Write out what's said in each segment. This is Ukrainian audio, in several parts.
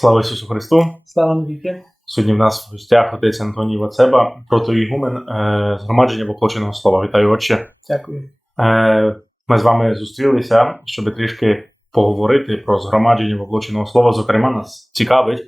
Слава Ісусу Христу! Слава навіки. Сьогодні в нас в гостях отець Антоній Вацеба, протоігумен е, згромадження воплоченого слова. Вітаю, отче. Дякую. Е, ми з вами зустрілися, щоб трішки поговорити про згромадження воплоченого слова. Зокрема, нас цікавить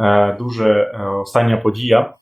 е, дуже остання подія.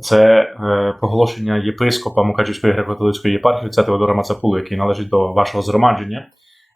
Це е, проголошення єпископа Мукачівської греко-католицької єпархії отця Теодора Мацапулу, який належить до вашого згромадження.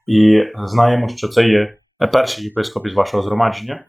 І знаємо, що це є перший єпископ із вашого згромадження.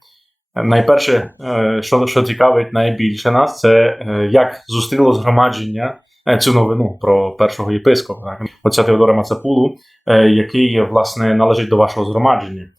Найперше, е, що, що цікавить найбільше нас, це е, як зустріло згромадження е, цю новину про першого єпископа, так? Теодора Мацапулу, е, який власне належить до вашого згромадження.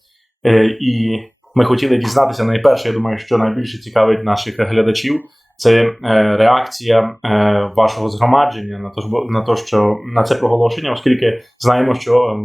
Е, І ми хотіли дізнатися найперше, я думаю, що найбільше цікавить наших глядачів, це е, реакція е, вашого згромадження на то, на то, що на це проголошення, оскільки знаємо, що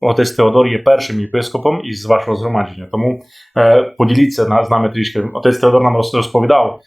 отець Теодор є першим єпископом із вашого згромадження. Тому Е, поділіться з нами трішки. Отець Теодор нам розповідав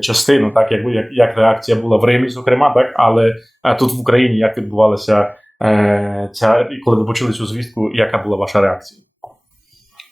частину, так як, як, як реакція була в Римі, зокрема, так, але тут в Україні як відбувалася ця, і коли ви почули цю звістку, яка була ваша реакція?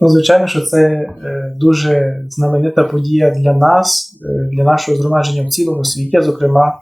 Ну, звичайно, що це дуже знаменита подія для нас, для нашого згромадження в цілому світі, зокрема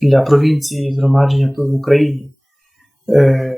для провінції згромадження в Україні. Е,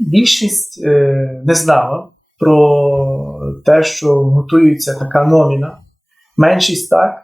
Більшість е, не знала про те, що готується така номіна. Меншість так,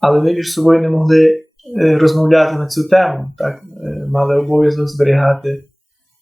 але ми між собою не могли е, розмовляти на цю тему. Так? Мали обов'язок зберігати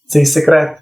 цей секрет.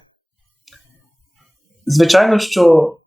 Звичайно, що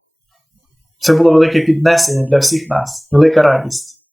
це було велике піднесення для всіх нас, велика радість.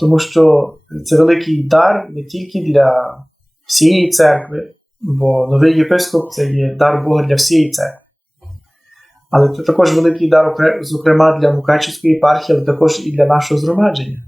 Тому що це великий дар не тільки для всієї церкви, бо новий єпископ це є дар Бога для всієї церкви. Але це також великий дар, зокрема, для Мукачівської єпархії, але також і для нашого згромадження.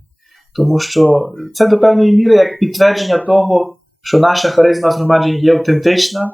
Тому що це до певної міри як підтвердження того, що наша харизма згромадження є автентична,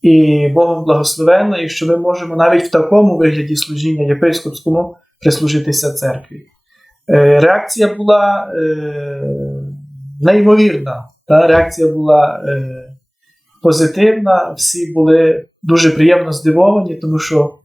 і Богом благословенна, і що ми можемо навіть в такому вигляді служіння єпископському прислужитися церкві. Е, Реакція була е, неймовірна. Та реакція була е, позитивна, всі були дуже приємно здивовані, тому що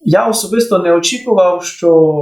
я особисто не очікував, що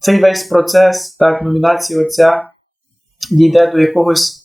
цей весь процес так, номінації отця дійде до якогось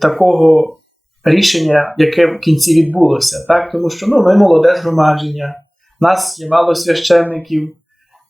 такого рішення, яке в кінці відбулося. Так? Тому що ну, ми молоде згромадження, нас є мало священників.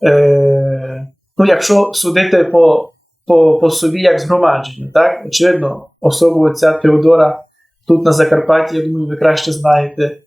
Е, ну, якщо судити по, по, по собі як згромадженню, так? очевидно, особу отця Теодора тут на Закарпатті, я думаю, ви краще знаєте,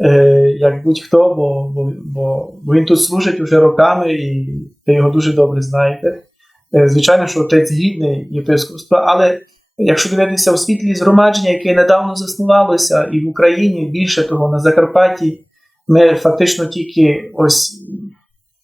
е, як будь-хто, бо, бо, бо, бо він тут служить уже роками і ви його дуже добре знаєте. Е, звичайно, що отець гідний єпископства, але Якщо дивитися у світлі згромадження, яке недавно заснувалося і в Україні, більше того, на Закарпатті, ми фактично тільки ось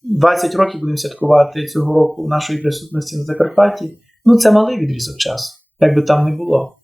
20 років будемо святкувати цього року нашої присутності на Закарпатті. Ну, це малий відрізок часу, як би там не було.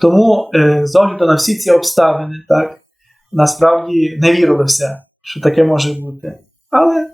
Тому, е, з огляду на всі ці обставини, так, насправді не вірилося, що таке може бути. Але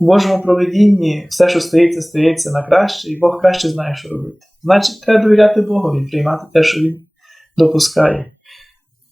в Божому проведінні все, що стається, стається на краще, і Бог краще знає, що робити. Значить, треба довіряти Богові, приймати те, що він допускає.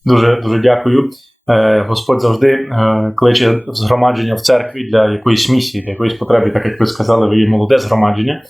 Дуже дуже дякую. Е, Господь завжди е, кличе згромадження в церкві для якоїсь місії, для якоїсь потреби, так як ви сказали, ви є молоде згромадження.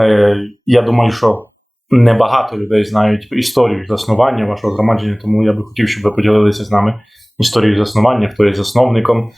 Е, Я думаю, що небагато людей знають історію заснування вашого згромадження, тому я би хотів, щоб ви поділилися з нами історією заснування, хто є засновником,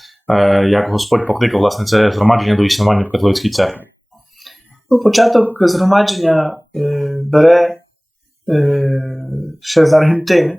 як Господь покликав власне це згромадження до існування в католицькій церкві. Ну, початок згромадження бере ще з Аргентини.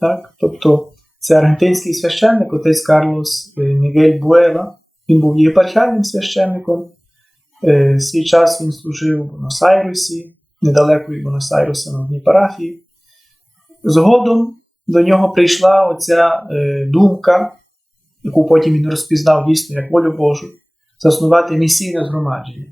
Так? Тобто це аргентинський священник, отець Карлос е, Мігель Буела. Він був єпархіальним священником. Е, свій час він служив в Бонос-Айресі, недалеко від Бонос-Айреса на одній парафії. Згодом до нього прийшла оця е, думка, яку потім він розпізнав дійсно як волю Божу, заснувати місійне згромадження.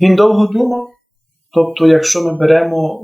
Він довго думав. Тобто, якщо ми беремо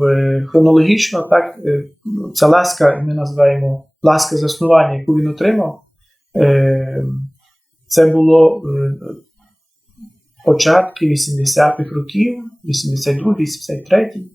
в хронологічно, так, е, ця ласка, ми називаємо ласка заснування, яку він отримав, е, це було е, початки 80-х років, 82-83.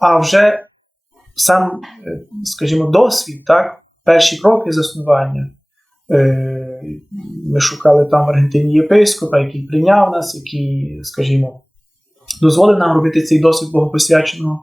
А вже сам, е, скажімо, досвід, так, перші кроки заснування. Е, Ми шукали там в Аргентині єпископа, який прийняв нас, який, скажімо, дозволив нам робити цей досвід богопосвяченого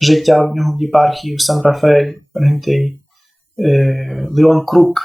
життя в нього в єпархії в Сан Рафаель в Аргентині. Е, Леон Крук,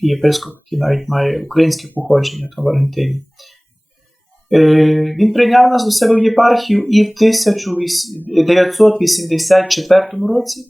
єпископ, який навіть має українське походження там в Аргентині. Е, Він прийняв нас до себе в єпархію і в 1984 році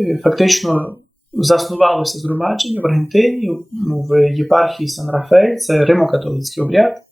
е, фактично заснувалося згромадження в Аргентині ну, в єпархії Сан Рафаель, це римо-католицький обряд.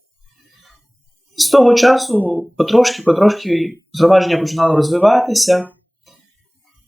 З того часу потрошки-потрошки згромадження починало розвиватися.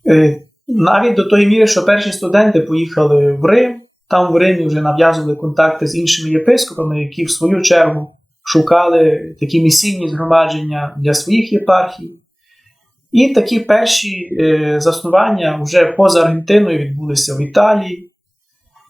Е, Навіть до тої міри, що перші студенти поїхали в Рим, там в Римі вже нав'язували контакти з іншими єпископами, які в свою чергу шукали такі місійні згромадження для своїх єпархій. І такі перші е, заснування вже поза Аргентиною відбулися в Італії,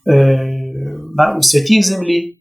е, у Святій Землі.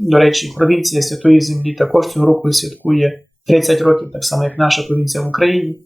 До речі, провінція Святої Землі також цього року святкує 30 років, так само, як наша провінція в Україні.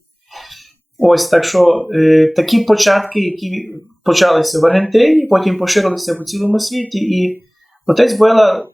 Ось так що е, такі початки, які почалися в Аргентині, потім поширилися по цілому світі. І отець Буела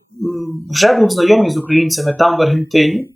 вже був знайомий з українцями там в Аргентині,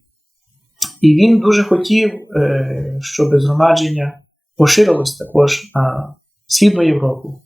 і він дуже хотів, е, щоб згромадження поширилось також на Східну Європу.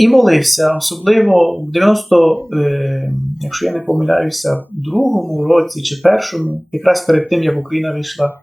І молився, особливо в 90, е, якщо я не помиляюся, другому році чи першому, якраз перед тим, як Україна вийшла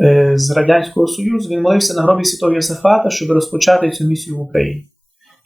е, з Радянського Союзу, він молився на гробі Святого Йосифата, щоб розпочати цю місію в Україні.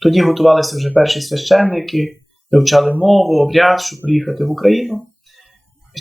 Тоді готувалися вже перші священники, вивчали мову, обряд, щоб приїхати в Україну.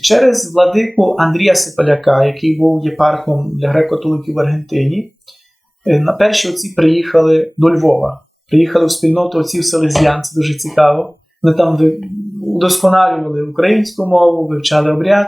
Через владику Андрія Сипаляка, який був єпархом для греко-католиків в Аргентині, е, на перші отці приїхали до Львова. Приїхали в спільноту отців Селезіян, це дуже цікаво. Вони там удосконалювали українську мову, вивчали обряд.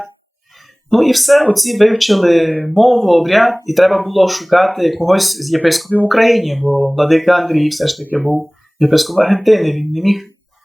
Ну і все, оці вивчили мову, обряд, і треба було шукати когось з єпископів в Україні, бо владика Андрій все ж таки був єпископ Аргентини. Він не міг,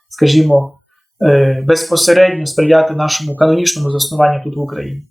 скажімо, е, безпосередньо сприяти нашому канонічному заснуванню тут в Україні.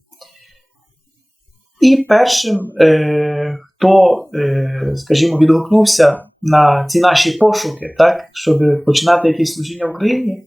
І першим, е, хто, е, скажімо, відгукнувся на ці наші пошуки, так, щоб починати якісь служіння в Україні,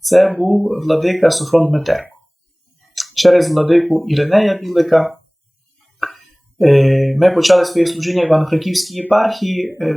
це був владика Софрон Дмитерко. Через владику Іринея Білика е, ми почали своє служіння в Івано-Франківській єпархії, е,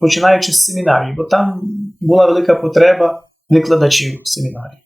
починаючи з семінарії, бо там була велика потреба викладачів семінарії.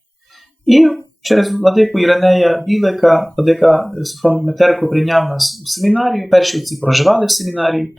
І через владику Іринея Білика, владика Софрон Дмитерко прийняв нас у семінарію. Перші отці проживали в семінарії,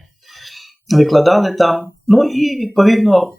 викладали там. Ну і відповідно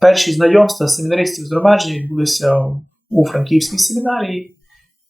перші знайомства семінаристів з громадження відбулися у Франківській семінарії.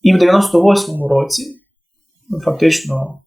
І в 98-му році, фактично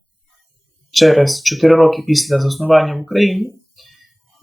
через 4 роки після заснування в Україні,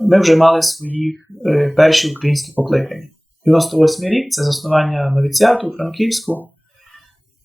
ми вже мали свої е, перші українські покликання. 98-й рік це заснування новіціату у Франківську.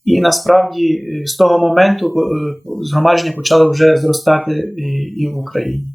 І насправді е, з того моменту е, згромадження почало вже зростати і, в Україні.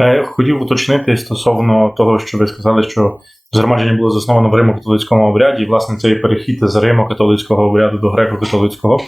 Е, Хотів уточнити стосовно того, що ви сказали, що згромадження було засновано в Римо-католицькому обряді, і власне цей перехід з Римо-католицького обряду до греко-католицького.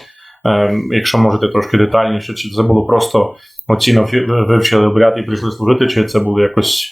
Е, Якщо можете трошки детальніше, чи це було просто оцінно вивчили обряд і прийшли служити, чи це було якось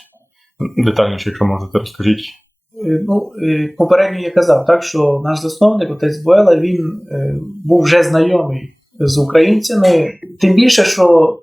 детальніше, якщо можете, розкажіть. Е, Ну, е, попередньо я казав, так, що наш засновник, отець Буела, він е, був вже знайомий з українцями. Тим більше, що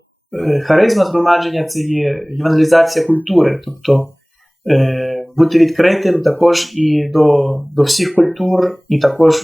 харизма згромадження це є евангелізація культури, тобто бути відкритим також і до, до всіх культур, і також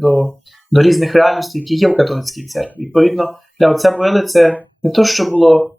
до, до різних реальностей, які є в католицькій церкві. Відповідно, для отця Буели це не то, що було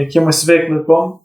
якимось викликом,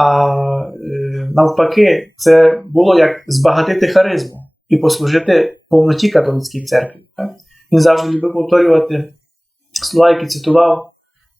а е, навпаки, це було як збагатити харизму і послужити повноті католицькій церкві. Так? Він завжди любив повторювати слова, які цитував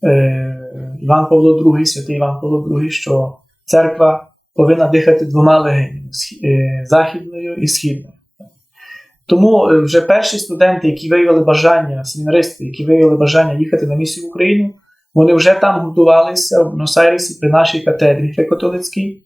е, Іван Павло II, святий Іван Павло II, що церква повинна дихати двома легенями е, західною і східною. Тому е, вже перші студенти, які виявили бажання, семінаристи, які виявили бажання їхати на місію в Україну, вони вже там готувалися в Нос-Айресі при нашій катедрі католицькій,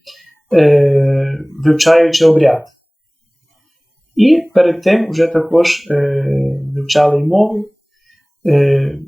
е, вивчаючи обряд. І перед тим вже також е, вивчали й мову. Е,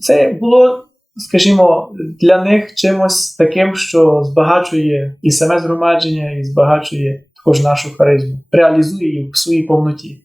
Це було, скажімо, для них чимось таким, що збагачує і саме згромадження, і збагачує також нашу харизму, реалізує її в своїй повноті.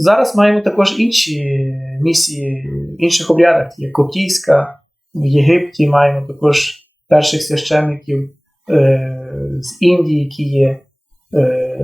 Зараз маємо також інші місії в інших обрядах. Є Коптійська, в Єгипті маємо також перших священників е, з Індії, які є е,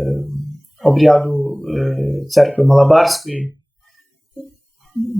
обряду е, церкви Малабарської.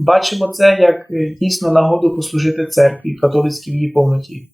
Бачимо це як е, дійсно нагоду послужити церкві католицькій в її повноті.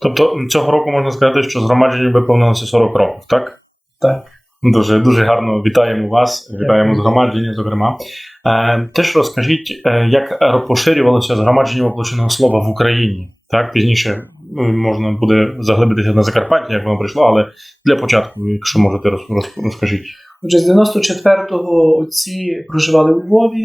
Тобто цього року можна сказати, що згромадженню виповнилося 40 років, так? Так. Дуже дуже гарно вітаємо вас, вітаємо згромадження, зокрема. Е, теж розкажіть, е, як поширювалося згромадження воплоченого слова в Україні. Так, пізніше ну, можна буде заглибитися на Закарпаття, як воно прийшло, але для початку, якщо можете, роз, роз- розкажіть. Отже, з 94-го отці проживали у Львові,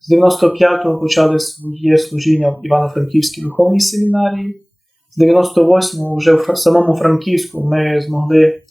з 95-го почали своє служіння в Івано-Франківській духовній семінарії. З 98-го вже в самому Франківську ми змогли е,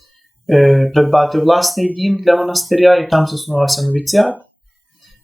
придбати власний дім для монастиря, і там заснувався новіціат.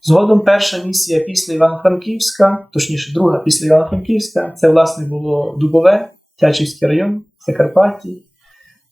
Згодом перша місія після Івано-Франківська, точніше, друга після Івано-Франківська, це власне було Дубове, Тячівський район, Закарпатті,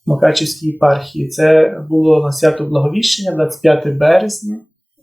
Мукачівській єпархії. Це було на свято Благовіщення, 25 березня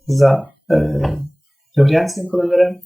за е, Григоріанським календарем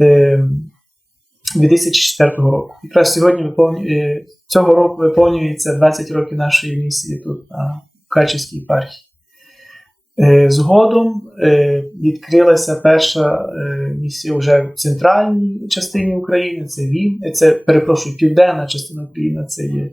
е, 2004 року. Якраз сьогодні виповню, е, цього року виповнюється 20 років нашої місії тут на Мукачівській єпархії. Е, Згодом е, відкрилася перша місія вже в центральній частині України. Це він, це перепрошую, південна частина України. Це є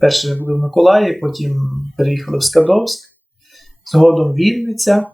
перше ми були в Миколаї, потім переїхали в Скадовськ. Згодом Вінниця.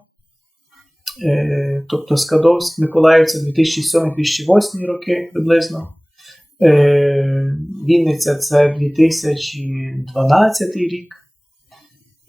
Е, тобто Скадовськ, Миколаївця 2007-2008 роки приблизно. Е, Вінниця це 2012 рік.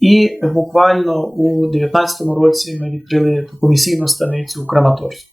І буквально у 2019 році ми відкрили таку місійну станицю у Краматорську.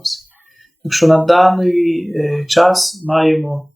Ось. Так що на даний е, час маємо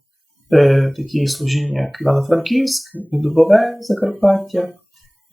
е, такі служіння, як Івано-Франківськ, Дубове, Закарпаття,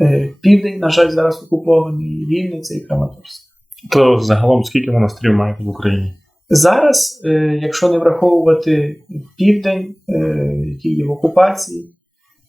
е, Південь, на жаль, зараз окупований, Вінниця і Краматорськ. То загалом скільки монастирів маєте в Україні? Зараз, е, якщо не враховувати південь, е, який є в окупації,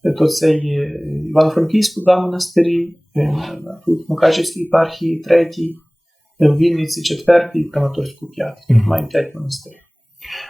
е, то це є Івано-Франківську два монастирі, тут в Мукачівській єпархії третій, в Вінниці четвертий, в Краматорську п'ятий. Маємо п'ять монастирів.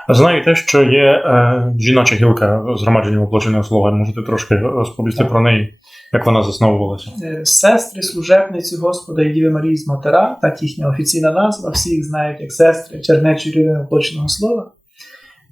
Знаю те, що є е, жіноча гілка згромадження воплоченого слова. Можете трошки розповісти Так. про неї, як вона засновувалася? Е, Сестри служебниці Господа і Діви Марії з Матера, так їхня офіційна назва, всі їх знають як сестри Чернечої Ірини Оплоченого Слова.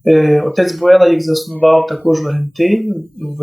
Е, Отець Буела їх заснував також в Аргентині в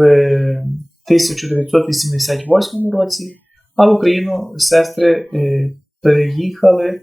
1988 році, а в Україну сестри е, переїхали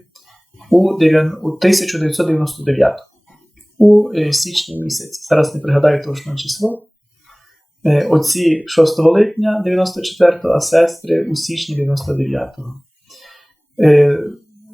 у дев'ян- у 1999 у е, січні місяці. Зараз не пригадаю точне число. Е, Отці 6 липня 94-го, а сестри у січні 99-го. Е,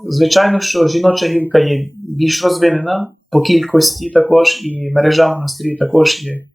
Звичайно, що жіноча гілка є більш розвинена по кількості також, і мережа монастирів також є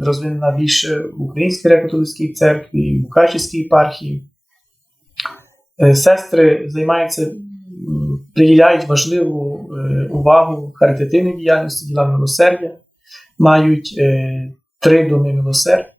розвинена більше в Українській греко-католицькій церкві, в Мукачівській єпархії. Сестри займаються, приділяють важливу е, увагу харитативній діяльності, ділам милосердя, мають е, три доми милосердя,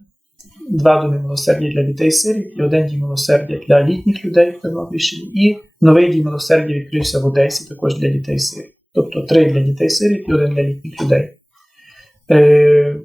два доми милосердя для дітей сиріт і один дім милосердя для літніх людей в Тернопільщині, і новий дім милосердя відкрився в Одесі також для дітей сиріт. Тобто три для дітей сиріт і один для літніх людей. Е,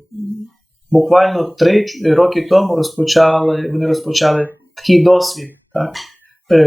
буквально три роки тому розпочали, вони розпочали такий досвід так,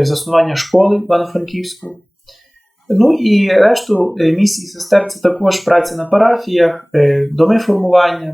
заснування школи в Івано-Франківську. Ну і решту е, місій сестер це також праця на парафіях, е, доми формування,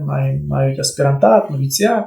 мають, аспірантат, новіціат.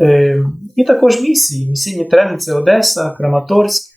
Е, І також місії. Місійні терени це Одеса, Краматорськ.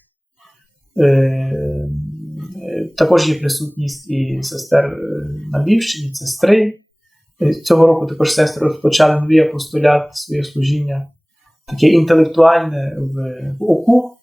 Також є присутність і сестер на Львівщині. Е, Цього року також сестри розпочали новий апостолят своє служіння, таке інтелектуальне в, в ОКУ.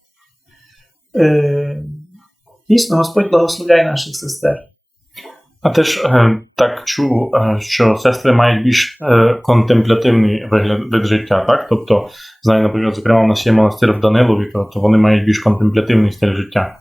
Дійсно, Господь благословляє наших сестер. А теж е, так чув, е, що сестри мають більш е, контемплятивний вигляд вид життя, так? Тобто, знаю, наприклад, зокрема, у нас є монастир в Данилові, то, то вони мають більш контемплятивний стиль життя.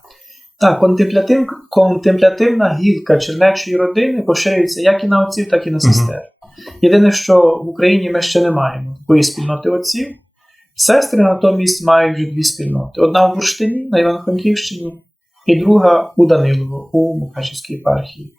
Так, контемплятив, контемплятивна гілка чернечої родини поширюється як і на отців, так і на сестер. Єдине, що в Україні ми ще не маємо такої спільноти отців. Сестри натомість мають вже дві спільноти: одна в Бурштині на Івано-Франківщині, і друга у Данилово у Мукачівській єпархії.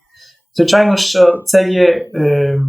Звичайно, що це є е,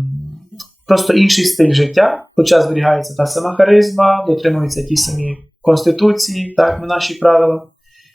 просто інший стиль життя, хоча зберігається та сама харизма, дотримуються ті самі конституції, так, наші правила.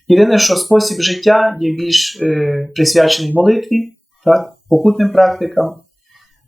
Єдине, що спосіб життя є більш е, присвячений молитві, так, покутним практикам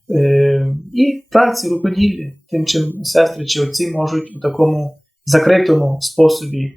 е, і праці рукоділлі, тим, чим сестри чи отці можуть у такому закритому способі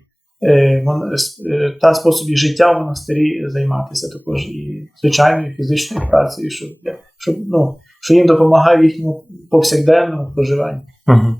та способі життя в монастирі займатися також і звичайною фізичною працею, щоб, щоб, ну, що їм допомагає в їхньому повсякденному проживанні. Угу.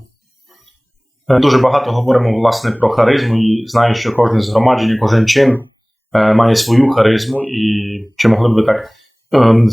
Дуже багато говоримо власне про харизму, і знаю, що кожне згромадження, кожен чин е, має свою харизму. І чи могли б ви так е,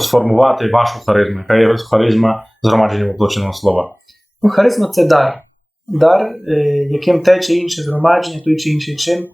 сформувати вашу харизму? Яка є харизма згромадження воплоченого слова? Ну, харизма це дар. Дар, е, яким те чи інше згромадження, той чи інший чин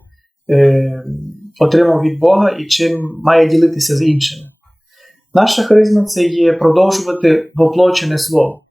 е, отримав від Бога і чим має ділитися з іншими. Наша харизма це є продовжувати воплочене слово.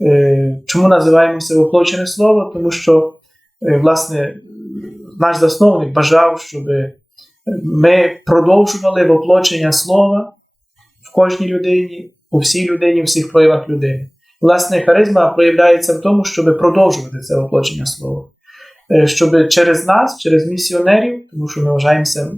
Е, чому називаємося воплочене слово? Тому що, власне, наш засновник бажав, щоб ми продовжували воплочення слова в кожній людині, у всій людині, у всіх проявах людини. Власне, харизма проявляється в тому, щоб продовжувати це воплочення слова. Е, Щоб через нас, через місіонерів, тому що ми вважаємося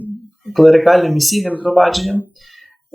клерикальним місійним згромадженням,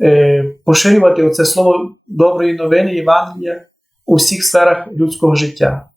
е, поширювати оце слово доброї новини, Євангелія у всіх сферах людського життя.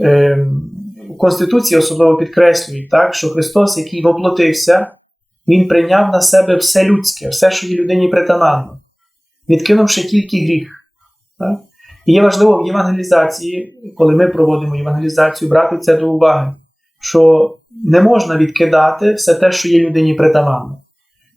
Е, У Конституції особливо підкреслюють, так, що Христос, який воплотився, Він прийняв на себе все людське, все, що є людині притаманно, відкинувши тільки гріх. Так? І є важливо в євангелізації, коли ми проводимо євангелізацію, брати це до уваги, що не можна відкидати все те, що є людині притаманно.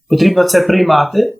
Потрібно це приймати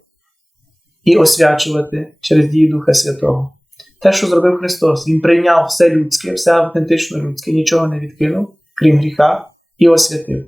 і освячувати через дію Духа Святого. Те, що зробив Христос, Він прийняв все людське, все автентично людське, нічого не відкинув, крім гріха, і освятив.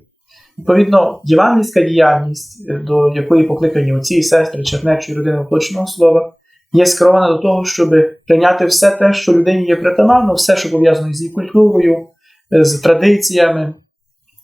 Відповідно, євангельська діяльність, е, до якої покликані отці сестри чернечої родини воплоченого слова, є скерована до того, щоб прийняти все те, що людині є притаманно, все, що пов'язано з її культурою, е, з традиціями,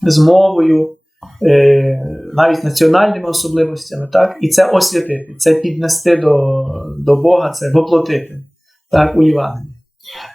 з мовою, е, навіть національними особливостями, так? і це освятити, це піднести до, до Бога, це воплотити так, у Євангелії.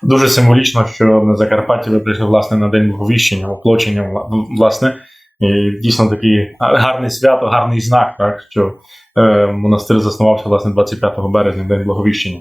Дуже символічно, що на Закарпатті ви прийшли власне на день благовіщення, воплочення, вла- власне. І дійсно такий гарний свято, гарний знак, так, що е, монастир заснувався власне 25 березня, день благовіщення.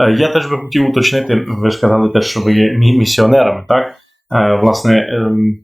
Е, я теж би хотів уточнити, ви ж сказали теж, що ви є місіонерами, так? Е, власне, ем,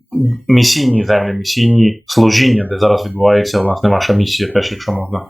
місійні землі, місійні служіння, де зараз відбувається власне ваша місія, теж, якщо можна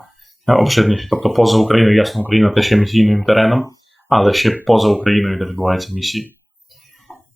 е, обширніше. Тобто поза Україною, ясно, Україна теж є місійним тереном, але ще поза Україною, де відбуваються місії.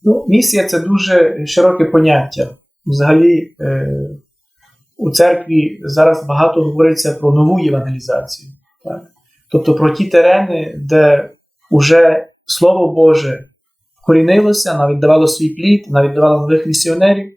Ну, місія це дуже широке поняття. Взагалі, е, у церкві зараз багато говориться про нову євангелізацію. Так? Тобто про ті терени, де вже Слово Боже вкорінилося, навіть давало свій плід, навіть давало нових місіонерів.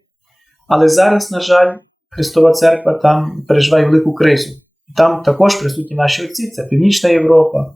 Але зараз, на жаль, Христова Церква там переживає велику кризу. Там також присутні наші отці, це Північна Європа,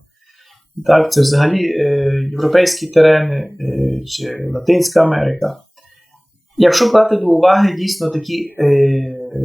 так, це взагалі е, європейські терени е, чи Латинська Америка. Якщо брати до уваги дійсно такі е,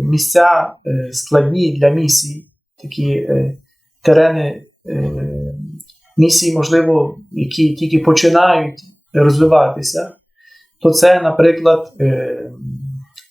місця е, складні для місій, такі е, терени е, місій, можливо, які тільки починають розвиватися, то це, наприклад, е,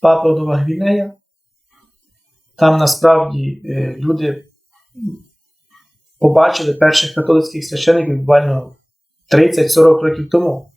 Папа Нова Гвінея. Там насправді е, люди побачили перших католицьких священиків буквально 30-40 років тому.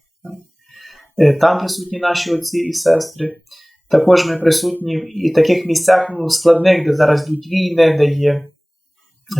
Е, Там присутні наші отці і сестри. Також ми присутні і таких місцях ну, складних, де зараз йдуть війни, де є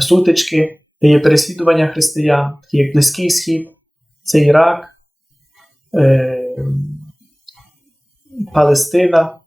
сутички, де є переслідування християн, такі як Близький Схід, це Ірак, е, Палестина,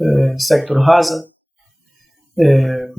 е, сектор Газа. Е,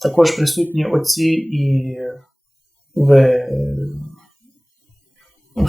також присутні отці і в,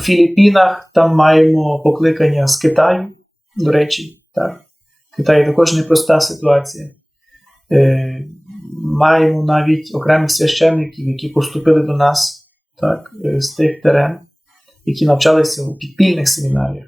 Філіппінах. Там маємо покликання з Китаю, до речі. Так. В Китаї також непроста ситуація. Е, маємо навіть окремих священників, які поступили до нас так, е, з тих терен, які навчалися у підпільних семінаріях.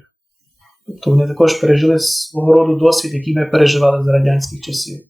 Тобто вони також пережили свого роду досвід, який ми переживали за радянських часів.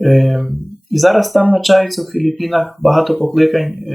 Е, і зараз там навчаються у Філіппінах багато покликань е,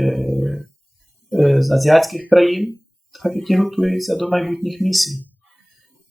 е, з азіатських країн, так, які готуються до майбутніх місій.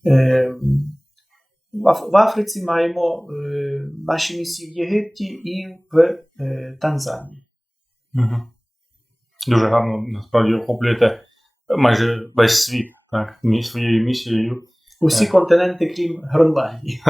Е, в, Африці маємо е, наші місії в Єгипті і в е, Танзанії. Угу. Дуже гарно насправді охоплюєте майже весь світ так, своєю місією. Усі Е. континенти, крім Гронландії.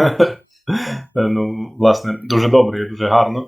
Е, Ну, власне, дуже добре і дуже гарно.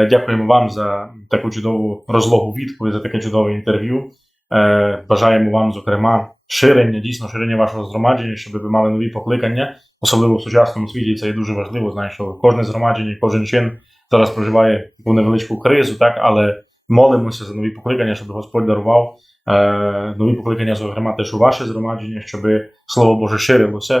Дякуємо вам за таку чудову розлогу відповідь, за таке чудове інтерв'ю. Е, Бажаємо вам, зокрема, ширення, дійсно ширення вашого згромадження, щоб ви мали нові покликання, особливо в сучасному світі. Це є дуже важливо. Знаю, що кожне згромадження, кожен чин зараз проживає таку невеличку кризу, так але молимося за нові покликання, щоб Господь дарував е, нові покликання, зокрема, теж у ваше згромадження, щоб Слово Боже ширилося,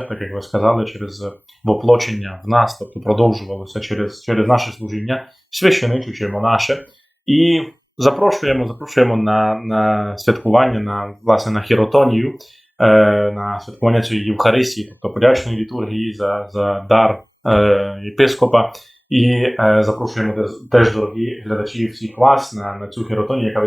так як ви сказали, через воплочення в нас, тобто продовжувалося через, через наше служіння, священичуємо наше. І запрошуємо, запрошуємо на, на святкування, на, власне, на хіротонію, е, на святкування цієї Євхаристії, тобто подячної літургії за, за дар е, єпископа. І е, запрошуємо теж, дорогі глядачі, всіх вас на, на цю хіротонію, яка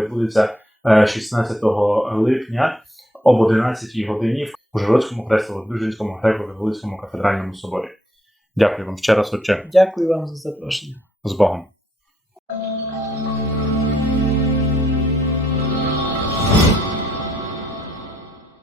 відбудеться е, 16 липня об 11 годині у Жирицькому хрестово-Дужинському греко-католицькому кафедральному соборі. Дякую вам ще раз, отче, Дякую вам за запрошення. з Богом.